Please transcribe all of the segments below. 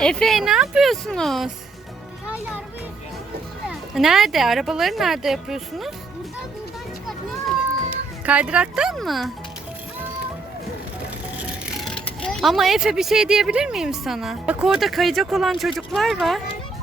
Efe ne yapıyorsunuz? Hala arabayı sürmüşler. Nerede? Arabaları nerede yapıyorsunuz? Buradan buradan çalışıyorlar. Kaydıraktan mı? Ama Efe bir şey diyebilir miyim sana? Bak orada kayacak olan çocuklar var.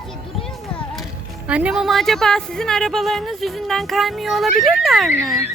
Duruyorlar. Annem ama acaba sizin arabalarınız yüzünden kaymıyor olabilirler mi?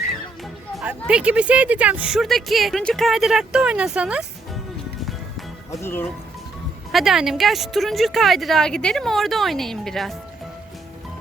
Peki bir şey diyeceğim. Şuradaki turuncu kaydırakta oynasanız. Hadi Doruk. Hadi annem gel şu turuncu kaydırağa gidelim orada oynayın biraz.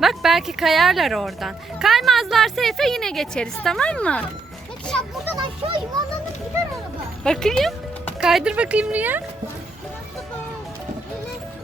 Bak belki kayarlar oradan. Kaymazlarsa Efe yine geçeriz tamam mı? Peki ya buradan aşağı yuvarlanıp gider araba. Bakayım. Kaydır bakayım Rüya.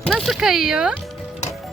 Nasıl kayıyor?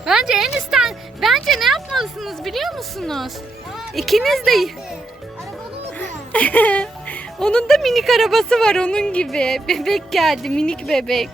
Bence en üstten bence ne yapmalısınız biliyor musunuz? Aa, İkiniz de onun da minik arabası var onun gibi. Bebek geldi minik bebek.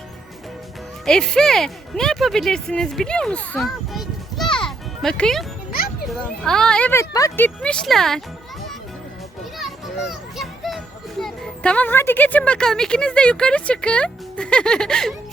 Efe ne yapabilirsiniz biliyor musun? Aa gittiler. Bakayım. E, ne yapıyorsun? Aa evet bak gitmişler. Tamam hadi geçin bakalım ikiniz de yukarı çıkın.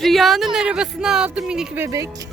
Rüyanın arabasını aldı minik bebek.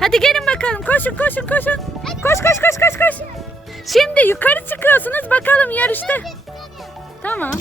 hadi gelin bakalım koşun koşun koşun. Koş koş koş koş koş. Şimdi yukarı çıkıyorsunuz bakalım yarışta. Tamam.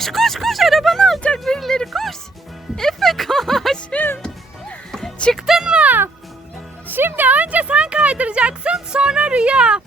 Koş koş koş arabanı alacak birileri koş. Efe koş. Çıktın mı? Şimdi önce sen kaydıracaksın sonra Rüya.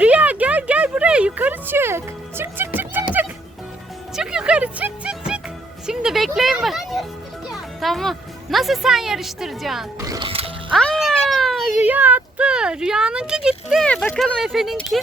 Rüya gel gel buraya yukarı çık. Çık çık çık çık çık. Çık yukarı çık çık çık. Şimdi bekleyin yarıştıracağım. Tamam. Nasıl sen yarıştıracaksın? Aa Rüya attı. Rüyanınki gitti. Bakalım Efe'ninki.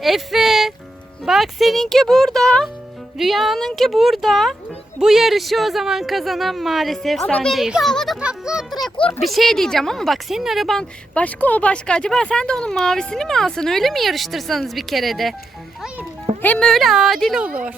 Efe. Bak seninki burada. Rüyanınki burada. Bu yarışı o zaman kazanan maalesef Ama sen benimki değilsin. havada takla attı rekor. Bir şey diyeceğim ama bak senin araban başka o başka. Acaba sen de onun mavisini mi alsan? Öyle mi yarıştırsanız bir kere de? Hayır. Hem öyle adil olur.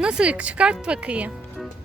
Nasıl çıkart bakayım.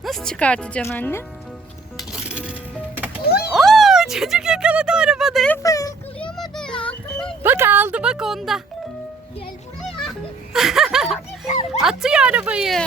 Nasıl çıkartacaksın anne? Oo çocuk yakaladı arabada Efe. Bak aldı bak onda. Atıyor arabayı.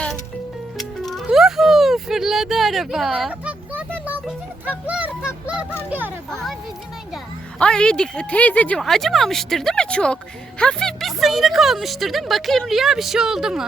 Uhu fırladı araba. Tak, zaten Lamborghini takla, takla atan bir araba. Ama bizim engel. Ay dik- teyzeciğim acımamıştır değil mi çok? Hafif bir sıyrık olmuştur değil mi? Bakayım Rüya bir şey oldu mu?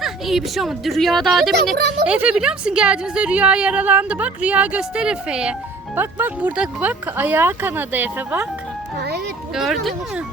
Hah, iyi bir şey olmadı. Rüya daha demin Efe biliyor musun geldiğimizde Rüya yaralandı. Bak Rüya göster Efe'ye. Bak bak burada bak ayağı kanadı Efe bak. Ha, evet. Gördün mü?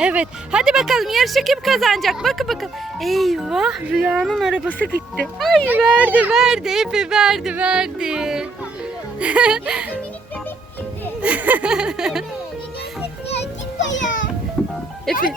Evet. Hadi bakalım yarışı kim kazanacak? Bakın bakın. Eyvah Rüya'nın arabası gitti. Ay verdi verdi Efe verdi verdi. Efe.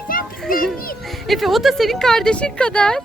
Efe o da senin kardeşin kadar.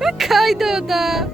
Bak kaydı o da.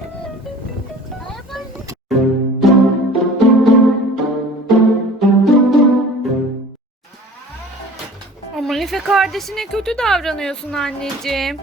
Kardeşine kötü davranıyorsun anneciğim.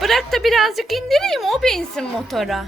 Bırak da birazcık indireyim o binsin motora.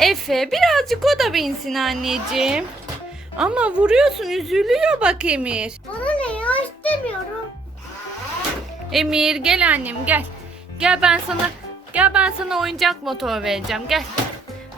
Efe birazcık o da binsin anneciğim. Ama vuruyorsun üzülüyor bak Emir. Bana ne ya istemiyorum. Emir gel annem gel. Gel ben sana gel ben sana oyuncak motor vereceğim gel.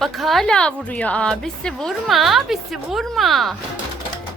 Bak hala vuruyor abisi vurma abisi vurma.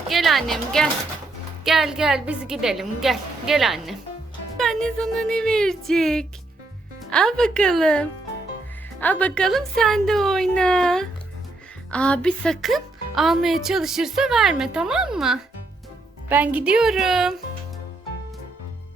Gel annem gel. Gel gel biz gidelim gel. Gel annem. Anne sana ne verecek? Al bakalım. Al bakalım sen de oyna. Abi sakın almaya çalışırsa verme tamam mı? Ben gidiyorum.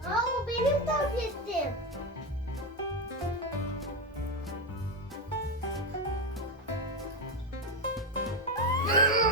Aa o benim tabletim.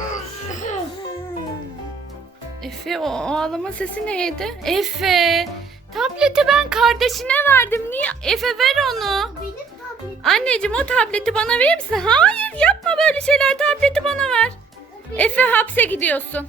Efe o, o ağlama sesi neydi? Efe tableti ben kardeşine verdim. Niye? Efe ver onu. Benim tabletim. Anneciğim o tableti bana verir misin? Hayır yapma böyle şeyler tableti bana ver. Efe hapse gidiyorsun.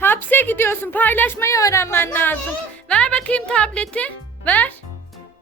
Hapse gidiyorsun paylaşmayı öğrenmen lazım. Ver bakayım tableti. Ver.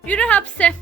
Yürü hapse.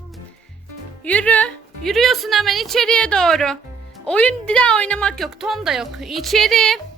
Yürü. Yürüyorsun hemen içeriye doğru. Oyun daha oynamak yok. Tom da yok. İçeri.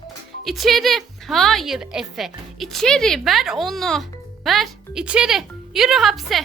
İçeri. Hayır Efe. İçeri ver onu. Ver. İçeri. Yürü hapse.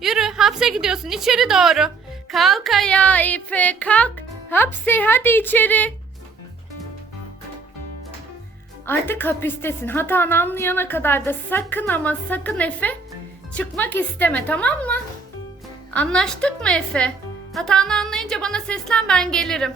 Yürü hapse. Gidiyorsun içeri doğru. Kalk ayağa Efe kalk. Hapse hadi içeri. Artık hapistesin. Hatanı anlayana kadar da sakın ama sakın Efe çıkmak isteme tamam mı? Anlaştık mı Efe? Hatanı anlayınca bana seslen ben gelirim.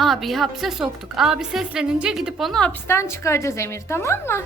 Abi hapse soktuk. Abi seslenince gidip onu hapisten çıkaracağız Emir tamam mı?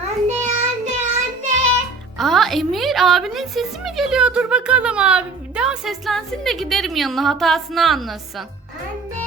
Anne anne anne. Aa Emir abinin sesi mi geliyor? Dur bakalım abi. Bir daha seslensin de giderim yanına hatasını anlasın. Anne.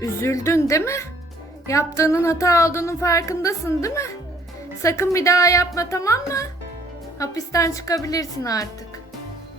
Üzüldün değil mi? Yaptığının hata olduğunun farkındasın değil mi? Sakın bir daha yapma tamam mı? Hapisten çıkabilirsin artık.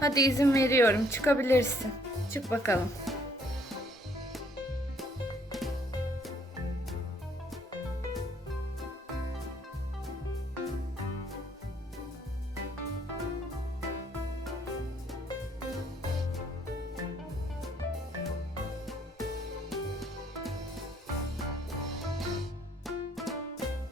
Hadi izin veriyorum çıkabilirsin. Çık bakalım.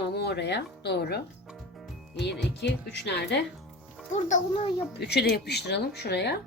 Tamam o oraya. Doğru. 1, 2, 3 nerede? Burada onu yap. 3'ü de yapıştıralım şuraya.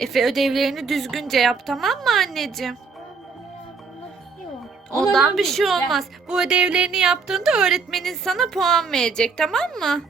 Efe ödevlerini düzgünce yap tamam mı anneciğim? Olabilir. Ondan bir şey olmaz. Bu ödevlerini yaptığında öğretmenin sana puan verecek tamam mı?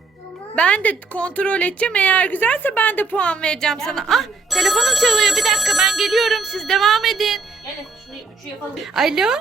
Ben de kontrol edeceğim. Eğer güzelse ben de puan vereceğim Gel sana. Ah telefonum çalıyor. Bir dakika ben geliyorum. Siz devam edin. Gel şunu 3'ü yapalım. Alo? Gel.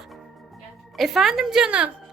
Efendim canım.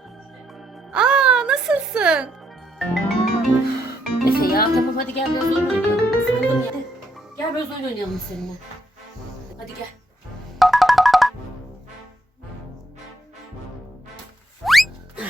Aa nasılsın? Efe ya tamam hadi gel biraz oyun oynayalım. Sıkıldım. Gel biraz oyun oynayalım seninle. Hadi gel.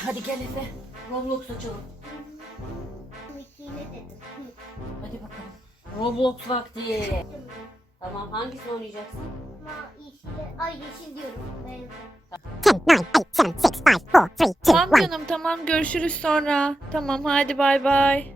Hadi gel Efe. Roblox açalım. Hadi bakalım. Roblox vakti. Tamam hangisini oynayacaksın? Ma yeşil. Ay yeşil diyorum. Beyaz. 10, 9, 8, 7, 6, 5, 4, 3, 2, Tamam 1. canım tamam görüşürüz sonra. Tamam hadi bay bay.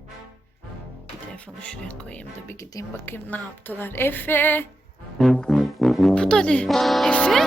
Telefonu şuraya koyayım da bir gideyim bakayım ne yaptılar. Efe. Bu da ne? Efe?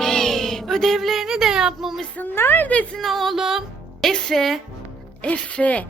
Hii, ödevlerini de yapmamışsın. Neredesin oğlum? Efe. Efe.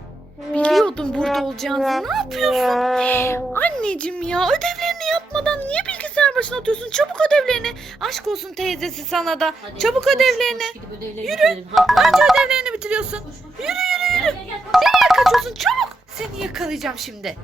Biliyordum burada olacağını. Ne yapıyorsun? Anneciğim ya niye oturuyorsun? Çabuk ödevlerini. Aşk olsun teyzesi sana da. Hadi Çabuk koş, ödevlerini. koş, gidip ödevlerini. Ha, Anca ödevlerini bitiriyorsun. koş, koş. Yürü yürü Gel, gel, gel, koş. Nereye kaçıyorsun? Çabuk. Seni yakalayacağım şimdi.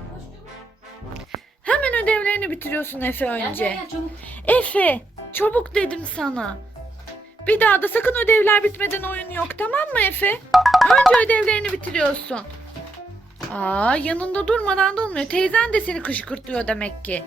Hemen ödevlerini bitiriyorsun Efe Gel, gel, önce. gel, çabuk. Efe, çabuk dedim sana. Bir daha da sakın ödevler bitmeden oyun yok tamam mı Efe? Önce ödevlerini bitiriyorsun. Aa yanında durmadan da olmuyor. Teyzen de seni kışkırtıyor demek ki.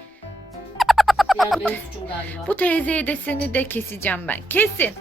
Biraz benim suçum galiba. Bu teyzeyi de seni de keseceğim ben. Kesin.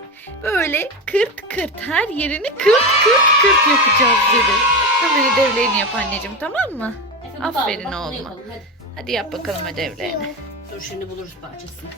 Böyle kırt kırt her yerini kırt kırt kırt yapacağız dedi. Hemen ödevlerini yap anneciğim tamam mı? Efe, bu kaldı. Aferin Bak, bunu oğluma. yapalım, Hadi. Hadi yap bakalım ödevlerini. Dur şimdi buluruz parçasını.